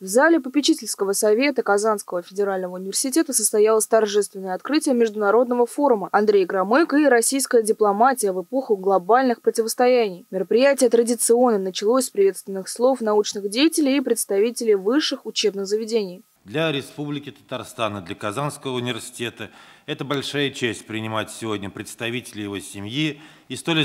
В зале попечительского совета Казанского федерального университета состоялось торжественное открытие международного форума Андрей Громыко и российская дипломатия в эпоху глобальных противостояний. Мероприятие традиционно началось с приветственных слов научных деятелей и представителей высших учебных заведений. Для Республики Татарстан и для Казанского университета это большая честь принимать сегодня представителей его семьи и столь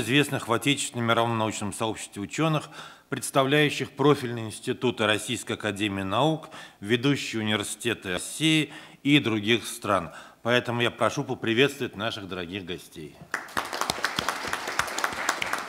известных в отечественном мировом научном сообществе ученых, представляющих профильные институты Российской Академии Наук, ведущие университеты России и других стран. Поэтому я прошу поприветствовать наших дорогих гостей.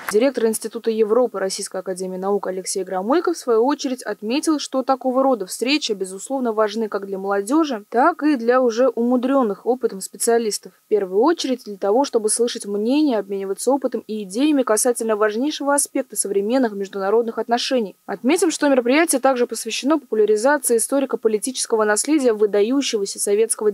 Директор Института Европы Российской Академии Наук Алексей Громыко в свою очередь отметил, что такого рода встречи, безусловно, важны как для молодежи, так и для уже умудренных опытом специалистов. В первую очередь для того, чтобы слышать мнения, обмениваться опытом и идеями касательно важнейшего аспекта современных международных отношений. Отметим, что мероприятие также посвящено популяризации историко-политического наследия выдающегося советского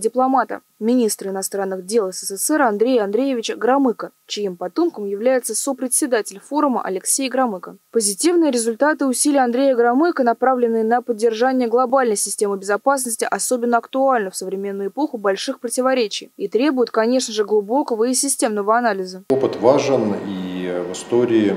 дипломата, министра иностранных дел СССР Андрея Андреевича Громыка, чьим потомком является сопредседатель председатель форума Алексей Громыко. Позитивные результаты усилий Андрея Громыко, направленные на поддержание глобальной системы безопасности, особенно актуальны в современную эпоху больших противоречий и требуют, конечно же, глубокого и системного анализа. Опыт важен, и в истории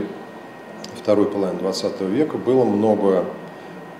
второй половины 20 века было много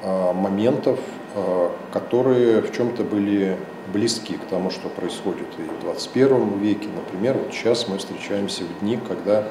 а, моментов, а, которые в чем-то были близки к тому, что происходит и в 21 веке. Например, вот сейчас мы встречаемся в дни, когда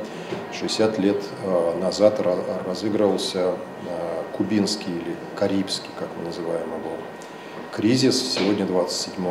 60 лет а, назад разыгрывался кубинский или карибский, как мы называем его, кризис. Сегодня 27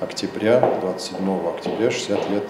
октября, 27 октября, 60 лет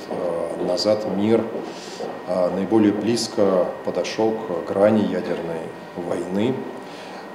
назад мир наиболее близко подошел к грани ядерной войны.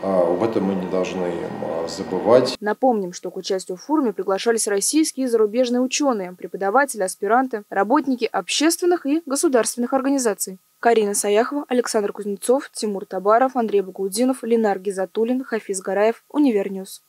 А, об этом мы не должны а, забывать. Напомним, что к участию в форуме приглашались российские и зарубежные ученые, преподаватели, аспиранты, работники общественных и государственных организаций. Карина Саяхова, Александр Кузнецов, Тимур Табаров, Андрей Багудинов, Ленар Гизатуллин, Хафиз Гараев, Univer News.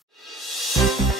Thank